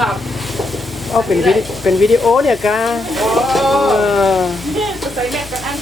ว่าเอาเป็นวิดีเป็นวิดีโอเนี่ยกาโอ้เออใส่แม็กกันอัน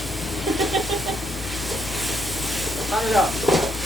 ตั้งเลย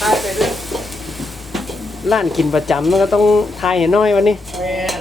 ตายไปด้วยร้านกินประจำมันก็ต้องทายเห็นน้อยวันนี้แม่น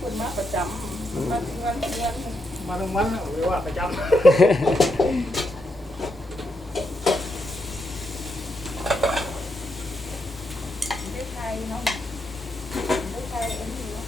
คนมาประจำมาเงินเงินมาทั้งวันหรือว่าประจำ ได้ไทย เนาะได้ไทยอันนี้เนาะ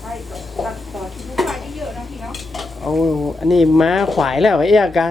ไทยกับตัดต่อที่ลูกค้าเยอะๆนะพี่เนาะเอาอันนี้มาขวายแล้วไอ้เอกา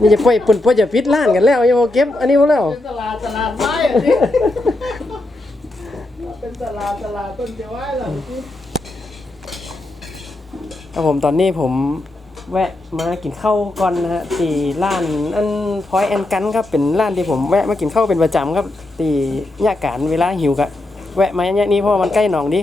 นี่จะปล่อยปุ่นปล่อยจะปิดร้านกันแล้วยังบ่เก็บอันนี้บ่แล้วเป็นตลาดตลาดไม้อะสิเป็นตลาดตลาดต้นจะไว้ล่ะสิครับผมตอนนี้ผม แวะมากินข้าวก่อนนะฮะตีร้านอันพอยแอนกันครับเป็นร้านที่ผมแวะมากินข้าวเป็นประจำครับตียาการเวลาหิวกะแวะมาอย่างนี้เพราะว่ามันใกล้หนองดี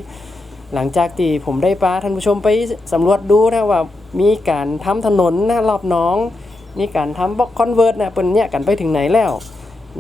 หลังจากที่ผมได้ปลาท่านผู้ชมไปสำรวจดูนะว่ามีการทำถนนนะรอบหนอง มีการทำบล็อกคอนเวิร์ตนะเป็นเนี่ยกันไปถึงไหนแล้ว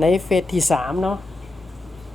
ในเฟสที่สามเนาะ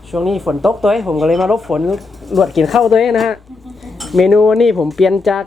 ช่วงนี้ฝนตกตัวเองผมก็เลยมาลบฝนลวดกินข้าวตัวเองนะฮะเมนูนนี้ผมเปลี่ยนจาก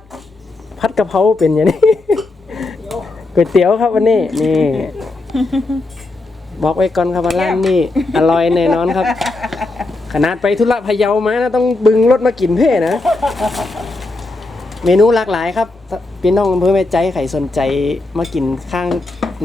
พัดกะเพราเป็นอย่างนี้ ก๋วยเตี๋ยวครับวันนี้นี่ บอกไว้ก่อนครับว่าร้านนี้อร่อยแน่นอนครับ ขนาดไปธุระพะเยามานะต้องบึงรถมากินเพ่นะ เมนูหลากหลายครับพี่น้องอำเภอแม่ใจใครสนใจมากินข้าง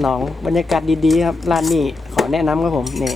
หนองบรรยากาศดีๆครับร้านนี้ขอแนะนำครับผมนี่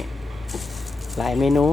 หลายเมนู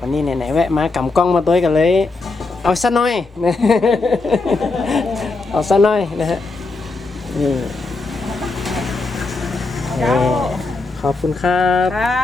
วันนี้ไหนๆแวะมากำกล้องมาตัวกันเลย เอาซะหน่อย เอาซะหน่อยนะฮะ นี่เจ้านี่ขอบคุณครับค่ะ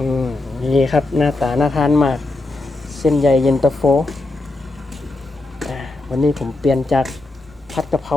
อืมนี่ครับหน้าตาน่าทานมาก เส้นใหญ่เย็นตาโฟอ่าวันนี้ผมเปลี่ยนจากผัดกะเพรา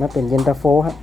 มาเป็นเย็นตาโฟครับ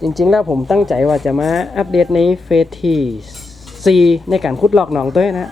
จริงๆแล้วผมตั้งใจว่าจะมาอัปเดตในเฟสที่4ในการคุดหลอกหนองตัวนะ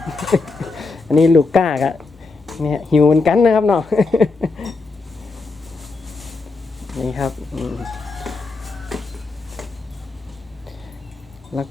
อันนี้ลูกก้ากะเนี่ยหิวเหมือนกันนะครับเนาะ นี่ครับแล้ว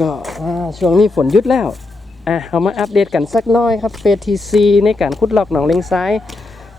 ก็ช่วงนี้ฝนยุดแล้ว อะเอามาอัปเดตกันสักน้อยครับเฟสทีซีในการคุดลอกหนองเลงซ้าย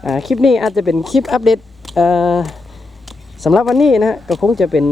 อ่า คลิปนี้อาจจะเป็นคลิปอัปเดตเอ่อสำหรับวันนี้นะฮะก็คงจะเป็น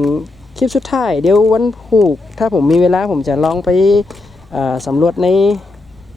คลิปสุดท้าย เดี๋ยววันผูก ถ้าผมมีเวลาผมจะลองไปสำรวจใน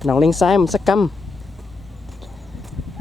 หนองเลงซ้ายมันสักกำ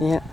นี่ฮะ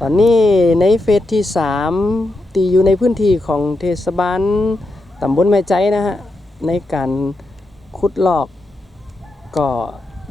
ตอนนี้ในเฟสที่ 3 ตีอยู่ในพื้นที่ของเทศบาลตำบลแม่ใจนะฮะในการขุดลอก ก็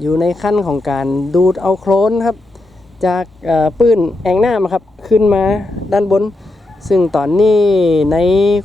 อยู่ในขั้นของการดูดเอาโคลนครับ จากปื้นแอ่งน้ำครับขึ้นมาด้านบน ซึ่งตอนนี้ใน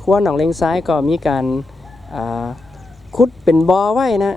ขั้วหนองเลงซ้ายก็มีการขุดเป็นบ่อไว้นะ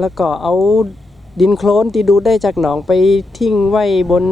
แล้วก็เอาดินโคลนที่ดูดได้จากหนองไปทิ้งไว้บน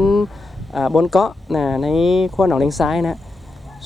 บนเกาะนะในขั้วหนองเลงซ้ายนะ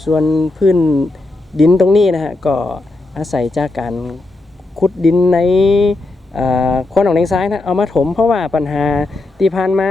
ส่วนพื้นดินตรงนี้นะฮะก็อาศัยจากการขุดดินในคนของเลงซ้ายนะเอามาถมเพราะว่าปัญหาที่ผ่านมา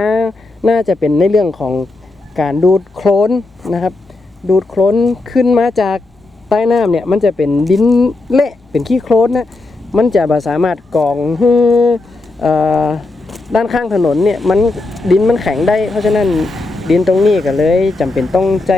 น่าจะเป็นในเรื่องของการดูดโคลนนะครับ ดูดโคลนขึ้นมาจากใต้น้ำเนี่ยมันจะเป็นดินเละเป็นขี้โคลนนะมันจะบ่สามารถกองด้านข้างถนนเนี่ยมันดินมันแข็งได้ เพราะฉะนั้น ดินตรงนี้ก็เลยจำเป็นต้องใจ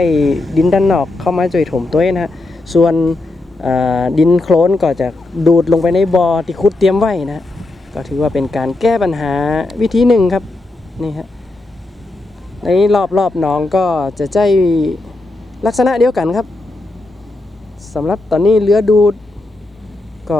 ดินด้านนอกเข้ามาช่วยถมตัวเองนะฮะส่วนดินโคลนก็จะดูดลงไปในบ่อที่ขุดเตรียมไว้นะก็ถือว่าเป็นการแก้ปัญหาวิธีหนึ่งครับนี่ฮะในรอบรอบหนองก็จะใจลักษณะเดียวกันครับสำหรับตอนนี้เรือดูดก็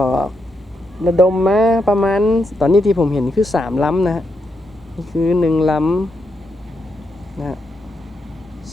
ระดมมาประมาณตอนนี้ที่ผมเห็นคือสามลำนะฮะนี่คือหนึ่งลำ นะ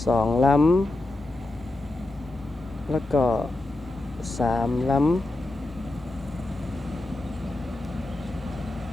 สองล้ำแล้วก็สามล้ำ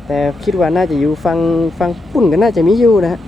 แต่คิดว่าน่าจะอยู่ฟังฟังปุ่นก็น่าจะมีอยู่นะฮะ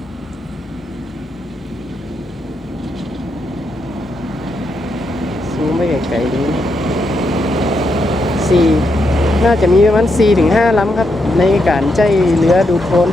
ซูมไม่ไกลๆดูสี่น่าจะมีประมาณสี่ถึงห้าลำครับ ในการใจเรือดูดโคน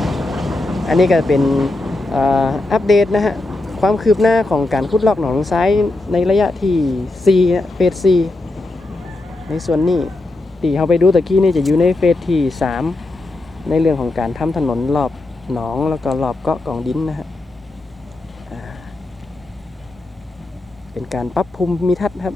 อันนี้ก็เป็น อัปเดตนะฮะ ความคืบหน้าของการขุดลอกหนองซ้ายในระยะที่4เฟส4ในส่วนนี้ตีเขาไปดูตะกี้นี่จะอยู่ในเฟสที่ 3 ในเรื่องของการทำถนนรอบหนองแล้วก็รอบเกาะกองดินนะฮะเป็นการปรับภูมิทัศน์ครับ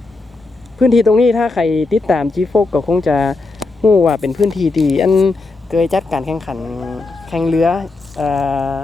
พื้นที่ตรงนี้ถ้าใครติดตามจีโฟกก็คงจะรู้ว่าเป็นพื้นที่ที่อันเคยจัดการแข่งขันแข่งเรืออ่อ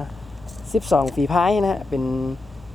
12 ฝีพายนะฮะเป็น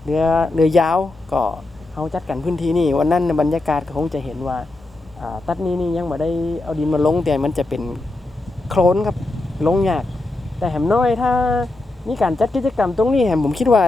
เรือเรือยาวก็เขาจัดกันพื้นที่นี่วันนั้นบรรยากาศก็คงจะเห็นว่าตัดนี้นี่ยังไม่ได้เอาดินมาลงแต่มันจะเป็นโคลนครับลงยาก แต่แหมน้อยถ้ามีการจัดกิจกรรมตรงนี้แหมผมคิดว่า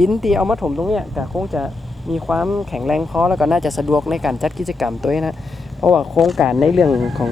ดินที่เอามาถมตรงเนี้ยก็คงจะมีความแข็งแรงพอแล้วก็น่าจะสะดวกในการจัดกิจกรรมตัวนี้นะเพราะว่าโครงการในเรื่องของ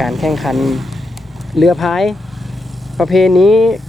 การแข่งขันเรือพาย ประเพณี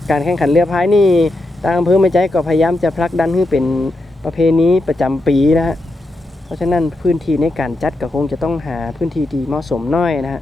การแข่งขันเรือพายนี่ทางอำเภอไม่ใจก็พยายามจะผลักดันให้เป็นประเพณีประจำปีนะฮะเพราะฉะนั้นพื้นที่ในการจัดก็คงจะต้องหาพื้นที่ที่เหมาะสมน้อยนะฮะ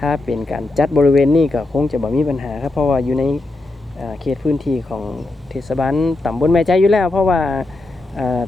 ถ้าเป็นการจัดบริเวณนี้ก็คงจะบ่มีปัญหาครับเพราะว่าอยู่ในเขตพื้นที่ของเทศบาลตำบลแม่ใจอยู่แล้ว เพราะว่า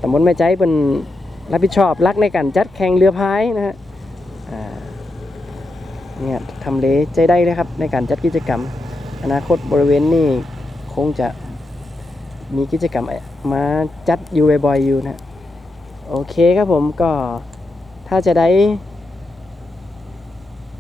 ตำบลแม่ใจเป็นรับผิดชอบรักในการจัดแข่งเรือพายนะฮะ เนี่ยทำเลใจได้เลยครับในการจัดกิจกรรม อนาคตบริเวณนี้คงจะมีกิจกรรมมาจัดอยู่บ่อยๆอยู่นะโอเคครับผมก็ถ้าจะได้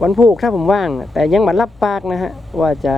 วันพูกถ้าผมว่าง แต่ยังบัดรับปากนะฮะว่าจะ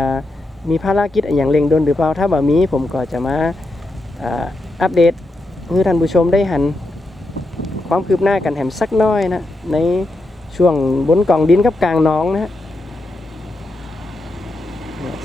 มีภารกิจอย่างเร่งด่วนหรือเปล่าถ้าแบบมีผมก็จะมาอัปเดตให้ท่านผู้ชมได้หัน ความคืบหน้ากันแถมสักน้อยนะใน ช่วงบนกล่องดินกับกลางน้องนะฮะ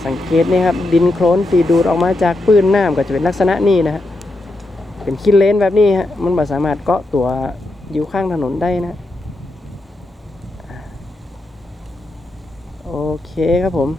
สังเกตนี่ครับดินโคลนตีดูดออกมาจากปื้นน้ำก็จะเป็นลักษณะนี้นะฮะเป็นขี้เลนแบบนี้ฮะมันไม่สามารถเกาะตัวอยู่ข้างถนนได้นะโอเคครับผม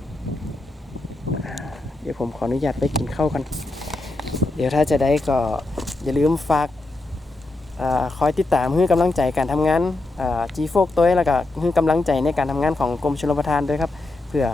เดี๋ยวผมขออนุญาตไปกินข้าวกัน เดี๋ยวถ้าจะได้ก็อย่าลืมฝาก คอยติดตามเพื่อกำลังใจการทำงานจีโฟกตัวเองแล้วก็เพื่อกำลังใจในการทำงานของกรมชลประทานด้วยครับ เพื่อ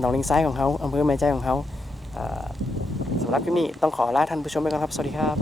หนองลิงซ้ายของเขาอำเภอแม่ใจของเขาอ่าสำหรับคลิปนี้ต้องขอลาท่านผู้ชมไปก่อนครับ สวัสดีครับ